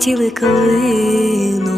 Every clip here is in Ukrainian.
летіли клином,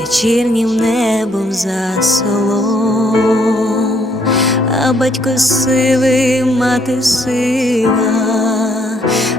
вечірнім небом за селом, а батько сивий, мати сива,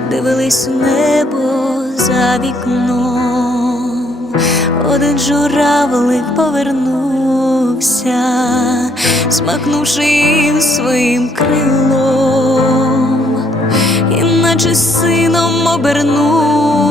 дивились в небо за вікном, один журавлик повернувся, смакнувши їм своїм крилом, іначе сином обернувся,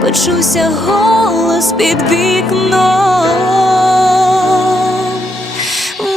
почувся голос під вікном.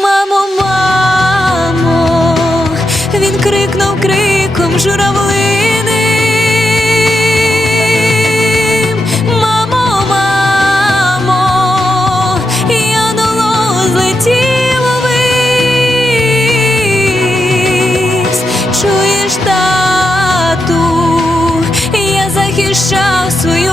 Мамо, мамо, він крикнув криком журавлиним.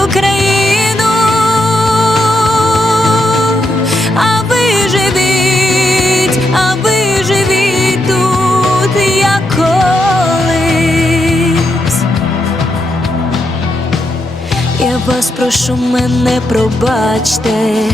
Захищав свою країну, а ви живіть, а ви живіть тут, як колись. Я вас прошу мене пробачте,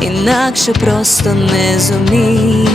інакше просто не зумів.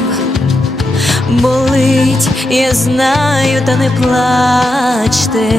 Болить, я знаю, та не плачте,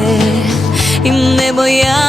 і небо янголом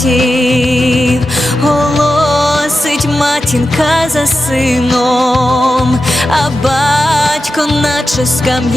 злетів, голосить матінка за сином, а батько наче скам'янів,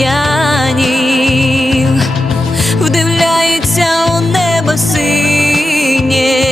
вдивляється у небо синє,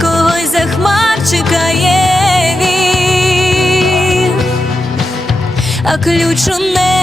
когось за чекає він. А ключ у небі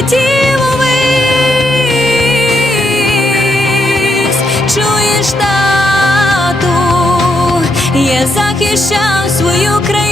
янголо злетіло вись. Чуєш, тату, я захищав свою країну.